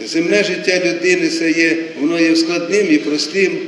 Земне життя людини це є, воно є складним і простим.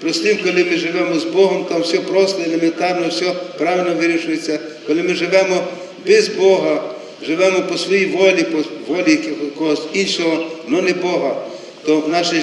Простим, коли ми живемо з Богом, там все просто, елементарно, все правильно вирішується. Коли ми живемо без Бога, живемо по своїй волі, по волі якогось іншого, але не Бога, то наше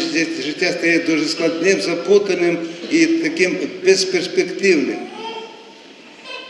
життя- стає дуже складним, запутаним і таким безперспективним.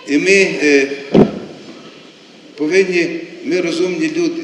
І ми е, повинні, ми розумні люди.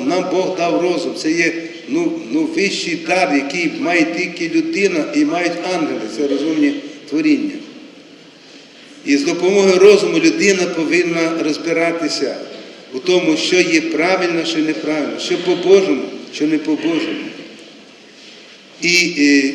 Нам, Бог дав розум. Це є ну, ну, вищий дар, який має тільки людина і мають ангели. Це розумні творіння. І з допомогою розуму людина повинна розбиратися у тому, що є правильно, що неправильно, що по-божому, що не по-божому. І е,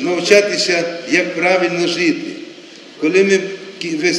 навчатися, як правильно жити. Коли ми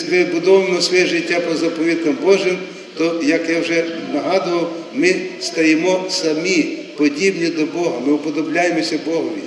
вибудовуємо своє життя по заповітам Божим, то, як я вже нагадував, ми стаємо самі подібні до Бога, ми уподобляємося Богові.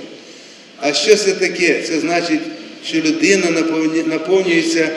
А що це таке? Це значить, що людина наповнюється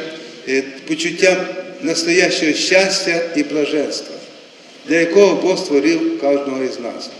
е, почуттям настоящого щастя і блаженства, для якого Бог створив кожного із нас.